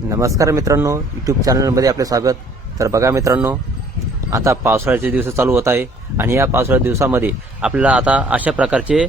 नमस्कार मित्रांनो यूट्यूब चॅनलमध्ये आपले स्वागत. तर बघा मित्रांनो आता पावसाळ्याचे दिवस चालू होत आहे आणि या पावसाळ्या दिवसामध्ये आपल्याला आता अशा प्रकारचे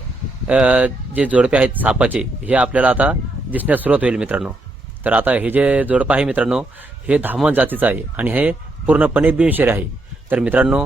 जे जोडपे आहेत सापाचे हे आपल्याला आता दिसण्यास सुरुवात होईल मित्रांनो. तर आता हे जे जोडपं आहे मित्रांनो हे धामण जातीचं आहे आणि हे पूर्णपणे बिनशेरी आहे. तर मित्रांनो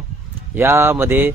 यामध्ये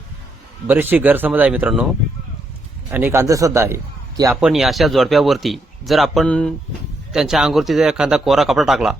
बरीचशी गैरसमज आहे मित्रांनो. आणि एक अंधश्रद्धा आहे की आपण या अशा जोडप्यावरती जर आपण त्यांच्या अंगुरती जर एखादा कोरा कपडा टाकला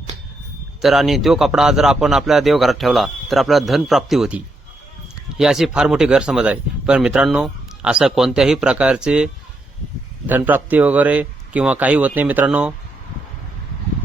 तर आणि तो कपडा जर आपण आपल्या देवघरात ठेवला तर आपल्याला धनप्राप्ती होती. ही अशी फार मोठी गैरसमज आहे. पण मित्रांनो असं कोणत्याही प्रकारचे धनप्राप्ती वगैरे किंवा काही होत नाही मित्रांनो.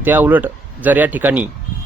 त्या उलट जर या ठिकाणी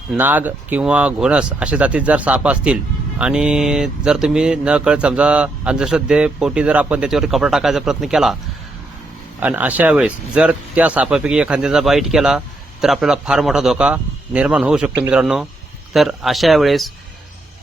नाग किंवा घोणस अशा जातीत जर साप असतील आणि जर तुम्ही न कळत समजा अंधश्रद्धेपोटी जर आपण त्याच्यावर कपडा टाकायचा प्रयत्न केला आणि अशा वेळेस जर त्या सापापैकी एखाद्याचा बाईट केला तर आपल्याला फार मोठा धोका निर्माण होऊ शकतो मित्रांनो. तर अशा वेळेस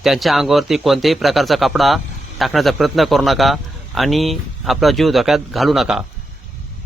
त्यांच्या अंगावरती कोणत्याही प्रकारचा कपडा टाकण्याचा प्रयत्न करू नका आणि आपला जीव धोक्यात घालू नका.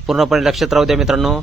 पूर्णपणे लक्षात राहू द्या मित्रांनो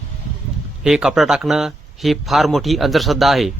हे कपडा टाकणं ही फार मोठी अंधश्रद्धा आहे.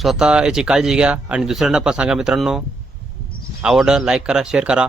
स्वतः याची काळजी घ्या आणि दुसऱ्यांना पण सांगा मित्रांनो. आवडलं लाईक करा शेअर करा.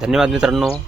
धन्यवाद मित्रांनो.